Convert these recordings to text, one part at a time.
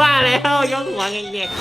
ว่าแล้วยกหัวเงี้ยๆ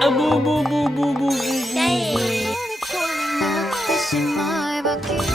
เอาบูบูบูบูบูบู ใช่虜に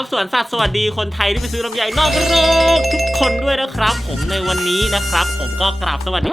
นโหลนะครับสวนสัตว์สวัสดีคนไทยที่ไปซื้อลำไยนอกโลกทุกคนด้วยนะครับ ผมในวันนี้นะครับ ผมก็กราบสวัสดี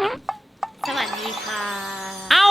สวัสดีค่ะ เอ้า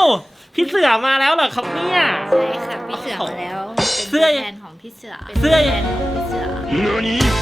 พี่เสือมาแล้วเหรอครับเนี่ย ใช่ค่ะพี่เสือมาแล้ว เป็นเสื้อ ตัวแทนของพี่เสือเป็นเสื้อ ตัวแทนของพี่เสือ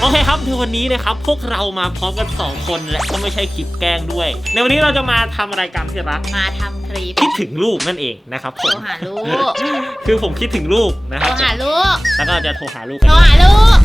โอเคครับในวันนี้นะครับ พวกเรามาพร้อมกันสองคนและก็ไม่ใช่คลิปแกล้งด้วย ในวันนี้เราจะมาทำรายการที่รักมาทำคลิปคิดถึงลูกนั่นเองนะครับผโทรมหาลูกคือผมคิดถึงลูกนะคโทรัรบหาลูกแล้วก็จะโทรหาลูกโทรหาลูก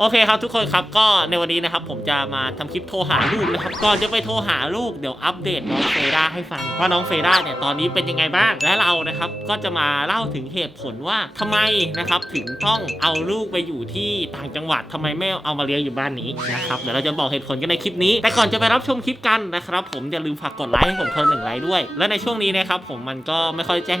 โอเคครับทุกคนครับก็ในวันนี้นะครับ ผมจะมาทำคลิปโทรหาลูกนะครับก่อนจะไปโทรหาลูกเดี๋ยวอัปเดตน้องเฟด้าให้ฟังว่าน้องเฟด้าเนี่ยตอนนี้เป็นยังไงบ้างและเรานะครับก็จะมาเล่าถึงเหตุผลว่าทำไมนะครับถึงต้องเอาลูกไปอยู่ที่ต่างจังหวัดทำไมไม่เอามาเลี้ยงอยู่บ้านนี้นะครับเดี๋ยวเราจะบอกเหตุผลกันในคลิปนี้ แต่ก่อนจะไปรับชมคลิปกันนะครับ ผมอย่าลืมฝากกดไลค์ให้ผมคนหนึ่งไลค์ด้วย และในช่วงนี้นะครับผมมันก็ไม่ค่อยแจ้ง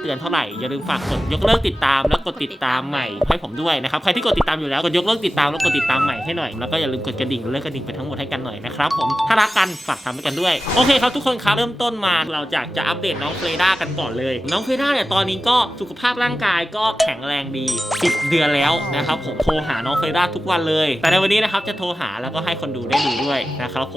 เตือนเท่าไหร่อย่าลืมฝากกดยกเลิกติดตาม แล้วกดติดตามใหม่ให้ผมด้วยนะครับใครที่กดติดตามอยู่แล้วกดยกเลิกติดตามแล้วกดติดตามใหม่ให้หน่อย แล้วก็อย่าลืมกดกระดิ่งเลิกกระดิ่งไปทั้งหมดให้กันหน่อยนะครับผมถ้ารักกันฝากทำให้กันด้วย โอเคครับทุกคนครับเริ่มต้นมาเราจากจะอัปเดตน้องเฟรด้ากันก่อนเลย น้องเฟรด้าเนี่ยตอนนี้ก็สุขภาพร่างกายก็แข็งแรงดี 10 เดือนแล้วนะครับผมโทรหาน้องเฟรด้าทุกวันเลย แต่ในวันนี้นะครับจะโทรหาแล้วก็ให้คนดูได้ดูด้วยนะครับผ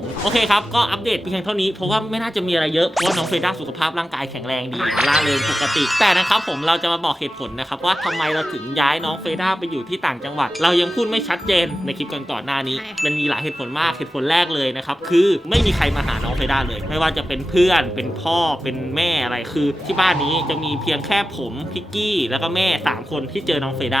มโอเคครับก็อัปเดตเพียงเท่านี้เพราะว่าไม่น่าจะมีอะไรเยอะเพราะว่าน้องเฟรด้าสุขภาพร่างกายแข็งแรงดีล่าเริงปกติ แต่นะครับผมเราจะมาบอกเหตุผลนะครับว่าทำไมเราถึงย้ายน้องเฟรด้าไปอยู่ที่ต่างจังหวัด เรายังพูดไม่ชัดเจนในคลิปก่อนๆหน้านี้ใช่มันมีหลายเหตุผลมากเหตุผลแรกเลยนะครับ คือไม่มีใครมาหาน้องเฟรด้าเลย ไม่ว่าจะเป็นเพื่อนเป็นพ่อเป็นแม่อะไรคือ ที่บ้านนี้จะมีเพียงแค่ผมพิกกี้แล้วก็แม่สามคนที่เจอน้องเฟรด้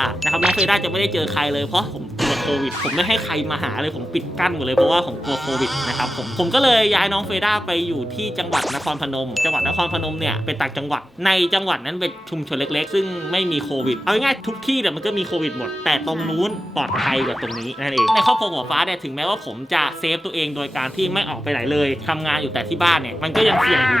านะครับน้องเฟรด้าจะไม่ได้เจอใครเลยเพราะผมกลั วโควิด ผมไม่ให้ใครมาหาเลยผมปิดกั้นหมดเลยเพราะว่าผมกลัวโควิดนะครับผมผมก็เลยย้ายน้องเฟด้าไปอยู่ที่จังหวัดนครพนม จังหวัดนครพนมเนี่ยเป็นต่างจังหวัดในจังหวัดนั้นเป็นชุมชนเล็ก ๆ ซึ่งไม่มีโควิดเอาง่ายๆทุกที่เนี่ยมันก็มีโควิดหมด แต่ตรงนู้นปลอดภัยกว่าตรงนี้นั่นเองในครอบครัวหัวฟ้าเนี่ยถึงแม้ว่าผมจะเซฟตัวเองโดยการที่ไม่ออกไปไหนเลยทำงานอยู่แต่ที่บ้านเนี่ยมันก็ยังเสี่ยงอยู่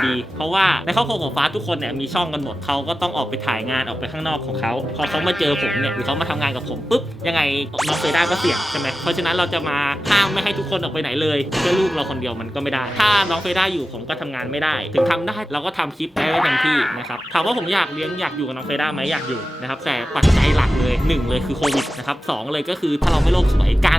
ดี เพราะว่าในครอบครัวหัวฟ้าทุกคนเนี่ยมีช่องกันหมดเขาก็ต้องออกไปถ่ายงานออกไปข้างนอกของเขาพอเขามาเจอผมเนี่ยหรือเขามาทำงานกับผมปุ๊บยังไงน้องเฟด้าก็เสี่ยงใช่ไหมเพราะฉะนั้นเราจะมาห้ามไม่ให้ทุกคนออกไปไหนเลยเพื่อลูกเราคนเดียวมันก็ไม่ได้ ถ้าน้องเฟรด้าอยู่ผมก็ทำงานไม่ได้ ถึงทำได้เราก็ทำคลิปได้ไม่เต็มที่นะครับถามว่าผมอยากเลี้ยงอยากอยู่กับน้องเฟรด้าไหมอยากอยู่นะครับแต่ปัจจัยหลักเลยหนึ่งเลยคือโควิดนะครับสองเลยก็คือถ้าเราไม่โลกสวยการ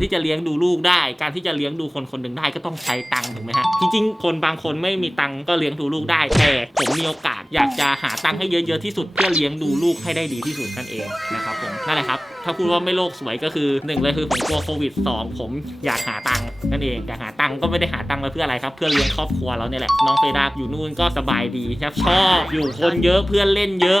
ที่จะเลี้ยงดูลูกได้ การที่จะเลี้ยงดูคนคนหนึ่งได้ก็ต้องใช้ตังค์ถูกไหมฮะจริงๆ คนบางคนไม่มีตังค์ก็เลี้ยงดูลูกได้แต่ผมมีโอกาสอยากจะหาตังค์ให้เยอะๆที่สุดเพื่อเลี้ยงดูลูกให้ได้ดีที่สุดนั่นเองนะครับผมนั่นแหละครับถ้าพูดว่าไม่โลกสวยก็คือหนึ่งเลยคือผมกลัวโควิดสองผมอยากหาตังค์นั่นเองอยากหาตังค์ก็ไม่ได้หาตังค์มาเพื่ออะไรครับ เพื่อเลี้ยงครอบครัวเราเนี่ยแหละน้องเฟดาอยู่นู่นก็สบายดีครับชอบอยู่คนเยอะเพื่อนเล่นเยอะ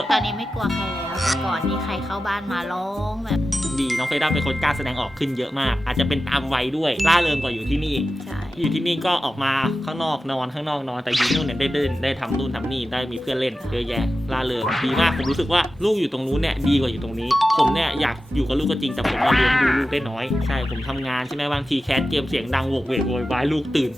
ตอนนี้ไม่กลัวใครแล้ว ก่อนนี้ใครเข้าบ้านมาร้องแบบดีน้องเฟรด้าเป็นคนกล้าแสดงออกขึ้นเยอะมาก อาจจะเป็นตามวัยด้วยล่าเริงกว่าอยู่ที่นี่อีกใช่อยู่ที่นี่ก็ออกมาข้างนอกนอนข้างนอกนอนแต่อยู่นู่นเนี่ยได้เดินได้ทำนู่นทำนี่ได้มีเพื่อนเล่นเยอะแยะล่าเริงดีมากผมรู้สึกว่าลูกอยู่ตรงนู้นเนี่ยดีกว่าอยู่ตรงนี้ ผมเนี่ยอยากอยู่กับลูกก็จริงแต่ผมมาเลี้ยงดูลูกได้น้อยใช่ผมทำงานใช่ไหมบางทีแคสเกมเสียงดังโวกเวกโวยวายลูกตื่น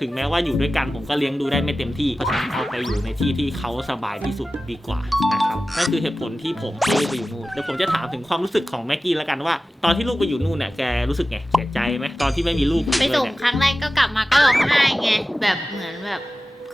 ถึงแม้ว่าอยู่ด้วยกันผมก็เลี้ยงดูได้ไม่เต็มที่เพราะฉะนั้นเอาไปอยู่ในที่ที่เขาสบายที่สุดดีกว่านะครับนั่นคือเหตุผลที่ผมให้ลูกไปอยู่นู่นเดี๋ยวผมจะถามถึงความรู้สึกของแม็กกี้แล้วกันว่า ตอนที่ลูกไปอยู่นู่นเนี่ยแกรู้สึกไงเสียใจไหมตอนที่ไม่มีลูกอยู่ไปด้วยส่งเนี่ยครั้งแรกก็กลับมาก็ร้องไห้ไงแบบเหมือนแบบ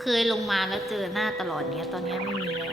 เคยลงมาแล้วเจอหน้าตลอดเนี้ยตอนเนี้ยไม่มีแล้ว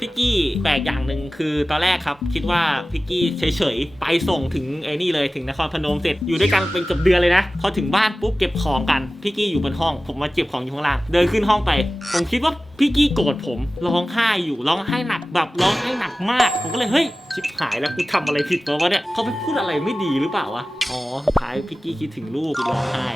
พิกกี้แปลกอย่างหนึ่งคือตอนแรกครับ คิดว่าพิกกี้เฉยๆ ไปส่งถึงไอ้นี่เลยถึงนครพนมเสร็จอยู่ด้วยกันเป็นเกือบเดือนเลยนะ พอถึงบ้านปุ๊บเก็บของกันพิกกี้อยู่บนห้อง ผมมาเก็บของอยู่ข้างล่าง เดินขึ้นห้องไป ผมคิดว่าพิกกี้โกรธผมร้องไห้อยู่ร้องไห้หนักแบบร้องไห้หนักมาก ผมก็เลยเฮ้ยชิบหายแล้วกูทำอะไรผิดวะวะเนี่ยเขาไปพูดอะไรไม่ดีหรือเปล่าวะอ๋อสุดท้ายพิกกี้คิดถึงลูกร้องไห้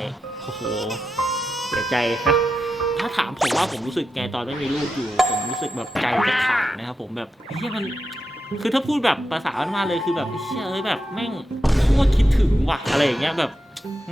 โอ้โหเสียใจนะ ถ้าถามผมว่าผมรู้สึกไงตอนไม่มีลูกอยู่ ผมรู้สึกแบบใจจะขาดนะครับผมแบบเฮียมันคือถ้าพูดแบบภาษาบ้านเลยคือแบบเฮียเอ้ยแบบแม่งโคตรคิดถึงว่ะอะไรอย่างเงี้ยแบบ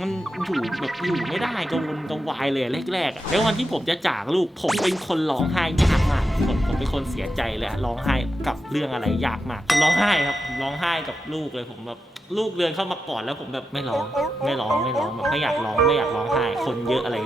มันอยู่แบบอยู่ไม่ได้กังวลกังวายเลยแรกๆอะแล้ววันที่ผมจะจากลูกผมเป็นคนร้องไห้ยากมากผมผมเป็นคนเสียใจเลยร้องไห้กับเรื่องอะไรยากมากผมร้องไห้ครับผมร้องไห้กับลูกเลยผมแบบลูกเดินเข้ามาก่อดแล้วผมแบบไม่ร้อง ไม่ร้องไม่ร้องแบบไม่อยากร้องไม่อยากร้องไห้คนเยอะอะไร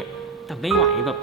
แต่ไม่ไหวแบบ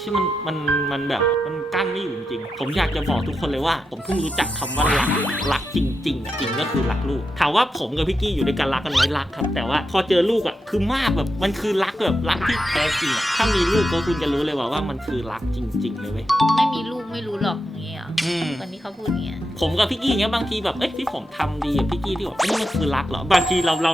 ที่มันมันมันแบบมันกั้นไม่อยู่จริงๆผมอยากจะบอกทุกคนเลยว่า ผมเพิ่งรู้จักคำว่ารักรักจริงๆอะจริงก็คือรักลูกถามว่าผมกับพี่กี้อยู่ด้วยกันรักกันไหมรักครับ แต่ว่าพอเจอลูกอะคือมากแบบมันคือรักแบบรักที่แท้จริงอะถ้ามีลูกก็คุณจะรู้เลยว่าว่ามันคือรักจริง ๆ เลยเว้ยไม่มีลูกไม่รู้หรอกอย่างเงี้ยเหรออืมวันนี้เขาพูดอย่างเงี้ยผมกับพี่กี้เนี้ยบางทีแบบเอ้ยที่ผมทำดีกับพี่กี้ที่บอกเอ้ยนี่มันคือรักเหรอบางทีเราเรา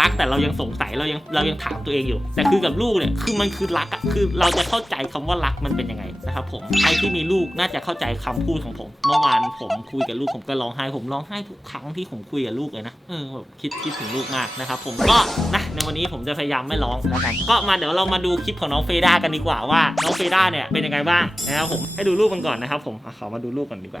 รักแต่เรายังสงสัยเรายังเรายังถามตัวเองอยู่ แต่คือกับลูกเนี่ยคือมันคือรักอะคือเราจะเข้าใจคำว่ารักมันเป็นยังไงนะครับผมใครที่มีลูกน่าจะเข้าใจคำพูดของผม เมื่อวานผมคุยกับลูกผมก็ร้องไห้ผมร้องไห้ทุกครั้งที่ผมคุยกับลูกเลยนะเออแบบคิดคิดถึงลูกมากนะครับผมก็นะในวันนี้ผมจะพยายามไม่ร้องแล้วกันก็มาเดี๋ยวเรามาดูคลิปของน้องเฟด้ากันดีกว่าว่าน้องเฟด้าเนี่ยเป็นยังไงบ้างนะครับผมให้ดูรูปกันก่อนนะครับผมอะขอมาดูรูปก่อนดีกว่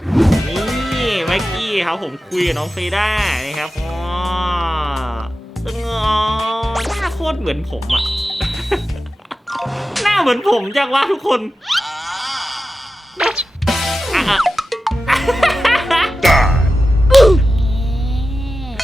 านี่ไมค์กี้ครับผมคุยกับน้องเฟด้านะครับอ๋อตึงอ๋อหน้าโคตรเหมือนผมอะาเหมือนผมจังว่าทุกคนอะอะ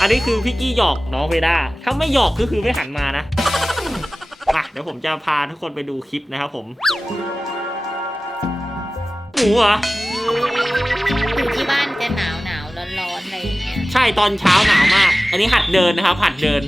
อันนี้คือพี่กี้หยอกน้องเฟด้าถ้าไม่หยอกก็คือไม่หันมานะมาเดี๋ยวผมจะพาทุกคนไปดูคลิปนะครับผมหนูเหรออยู่ที่บ้านจะหนาวหนาวร้อนร้อนๆอะไรอย่างเงี้ย ใช่ตอนเช้าหนาวมาก อันนี้หัดเดินนะครับ หัดเดิน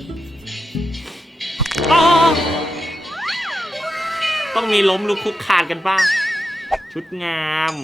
อ๋อ ต้องมีล้มลุกคลุกคลานกันบ้าง ชุดงาม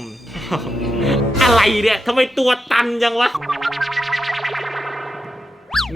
อะไรเนี่ยทำไมตัวตันจังวะ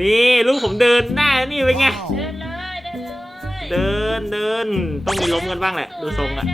นี่ลูกผมเดินหน้านี่เป็นไง เดินเลยเดินเลยเดินเดินต้องมีล้มกันบ้างแหละ ดูทรงอะ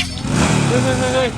เฮ้ยเฮ้ยเฮ้ยเฮ้ย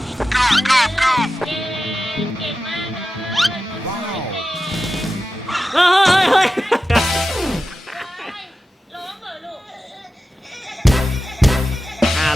เก่งเก่งมากเลยเฮ้ยเฮ้ยร้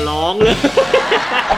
ร้องเลย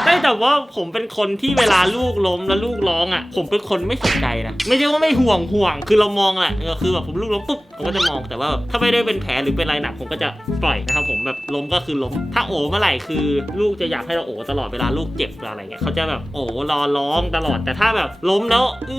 ได้แต่ว่าผมเป็นคนที่เวลาลูกล้มแล้วลูกร้องอะ ผมเป็นคนไม่สนใจนะ ไม่ใช่ว่าไม่ห่วงห่วง คือเรามองแหละเออคือแบบผมลูกล้มปุ๊บผมก็จะมองแต่ว่าแบบถ้าไม่ได้เป็นแผลหรือเป็นอะไรหนักผมก็จะปล่อยนะครับผมแบบล้มก็คือล้ม ถ้าโอเมื่อไหร่คือ ลูกจะอยากให้เราโอตลอดเวลาลูกเจ็บอะไรเงี้ยเขาจะแบบโอรอร้องตลอด แต่ถ้าแบบล้มแล้วอื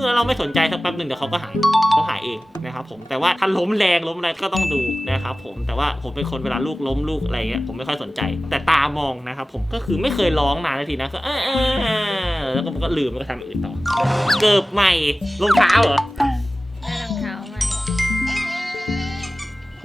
อเราไม่สนใจสักแป๊บหนึ่งเดี๋ยวเขาก็หายเขาหายเองนะครับผมแต่ว่าถ้าล้มแรงล้มอะไรก็ต้องดูนะครับผมแต่ว่าผมเป็นคนเวลาลูกล้มลูกอะไรเงี้ยผมไม่ค่อยสนใจ แต่ตามองนะครับผมก็คือไม่เคยร้องนานนาทีนะก็เออแล้วก็ก็ลืมแล้วก็ทำอื่นต่อเกิบใหม่รองเท้าเหรอ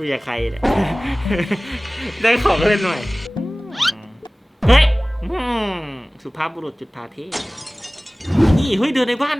คุยกับใครเนี่ย ได้ของเล่นหน่อย เฮ้ยอืมสุภาพบุรุษจุดทาเทพนี่เฮ้ยเดินในบ้าน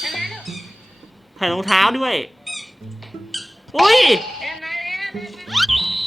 เดินมาลูกใส่รองเท้าด้วยอุ้ยเดินมาแล้วเดินมา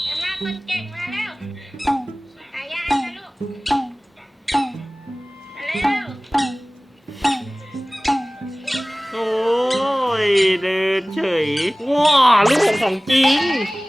เดินมาคนเก่งมาแล้วหายายนะลูกมาเร็วโอ้ยเดินเฉยว้าลูกของของจริงนี่มานี่มา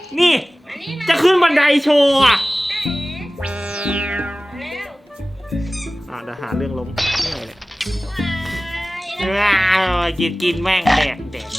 จะขึ้นบันไดโชว์อะเร็วอะเดี๋ยวหาเรื่องล้มนี่อะไรเนี่ยว้ายว้าวกินกินแม่งแดกแดก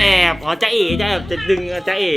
แอบอ๋อจะเอ๋จะแอบจะดึงอะจะเอ๋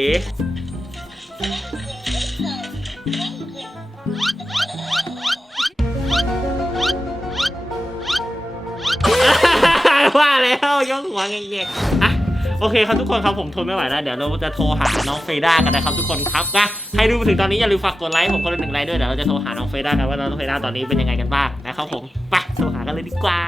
ว่าแล้วยกหัวเงี้ยๆอะ โอเคครับทุกคนครับผมทนไม่ไหวแล้วเดี๋ยวเราจะโทรหาน้องเฟด้ากันนะครับทุกคนครับนะใครดูมาถึงตอนนี้อย่าลืมฝากกดไลค์ผมคนละหนึ่งไลค์ด้วยเดี๋ยวเราจะโทรหาน้องเฟด้ากันว่าน้องเฟด้าตอนนี้เป็นยังไงกันบ้างนะครับผมไปโทรหากันเลยดีกว่า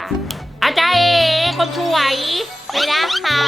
อาจารย์คนช่วยเฟด้าค่ะ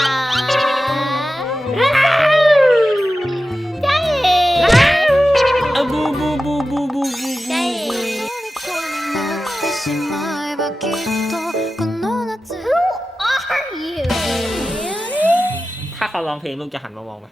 เขาร้องเพลงลูกจะหันมามองไหม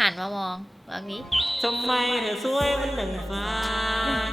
หันมามองแบบนี้ทำไมเธอสวยเหมันดังฟ้า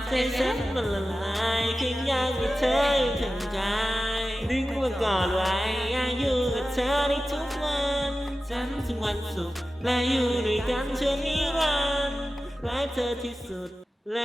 ใจฉันมันละลายคิดอยากมีเธออยู่ถึงใจดึงมากอดไว้อยากอยู่กับเธอในทุกวันจันทร์ถึงวันศุกร์และอยู่ด้วยกันเช่วนิรันดร์รักเธอที่สุดเล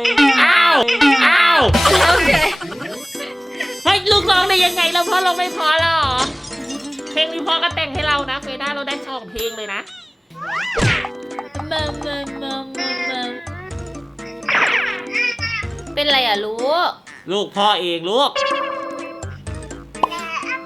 ยอ้าวอ้าวโอเค เฮ้ยลูกร้องได้ยังไงเราพ่อเราไม่พอหรอ เพลงนี้พ่อก็แต่งให้เรานะเฟด้าเราได้สองเพลงเลยนะเมิมเมิมเมิมเมิมเมิมเป็นไรอะลูก ลูกพ่อเองลูก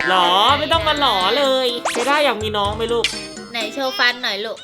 หรอไม่ต้องมาหลอเลยเฟด้าอยากมีน้องไหมลูกไหนโชว์ฟันหน่อยลูก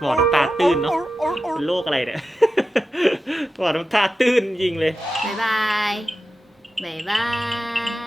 หมอน้ำตาตื้นเนาะเป็นโรคอะไรเนี่ยหมอน้ำตาตื้นจริงเลยบายบาย บายบา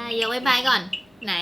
ยยกบายบายก่อน ไหน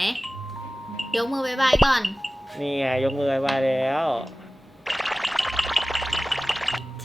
ยกมือบายบายก่อน นี่ไงยกมือมาแล้ว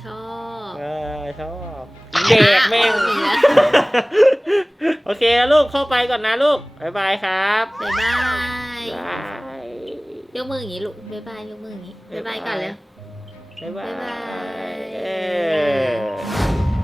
ชอบเออชอบเด็กแม่งเหลือโอเคลูกเข้าไปก่อนนะลูกบายบายครับบายบาย บายยกมืออย่างนี้ลูกบายบายยกมืออย่างนี้บายบายก่อนเลยบายบาบ๊ายบายยเออ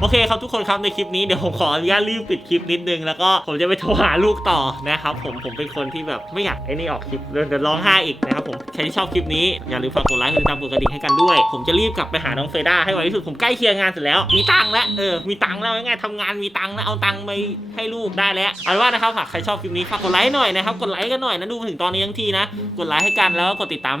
โอเคครับทุกคนครับในคลิปนี้เดี๋ยวผมขออนุญาตรีบปิดคลิปนิดนึงแล้วก็ผมจะไปโทรหาลูกต่อนะครับผมผมเป็นคนที่แบบไม่อยากไอ้นี่ออกคลิปเดี๋ยวเดี๋ยวร้องไห้อีกนะครับผมใครที่ชอบคลิปนี้อย่าลืมฝากกดไลค์กดติดตามกดกระดิ่งให้กันด้วย ผมจะรีบกลับไปหาน้องเฟด้าให้ไวที่สุดผมใกล้เคลียร์งานเสร็จแล้วมีตังค์แล้วเออมีตังค์แล้วง่ายทำงานมีตังค์แล้วเอาตังค์ไปให้ลูกได้แล้วเอาว่านะครับหากใครชอบคลิปนี้ฝากกดไลค์หน่อยนะครับกดไลค์กันหน่อยนะดูมาถึงตอนนี้ทั้งทีนะกดไลค์ให้กันแล้วก็กดติดตามใ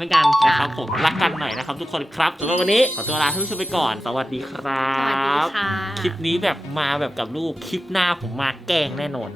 ห้กันนะครับผมรักกันหน่อยนะครับทุกคนครับสำหรับวันนี้ขอตัวลาท่านผู้ชมไปก่อน สวัสดีครัสวัสดีบค่ะคลิปนี้แบบมาแบบกับลูก คลิปหน้าผมมาแกล้งแน่นอน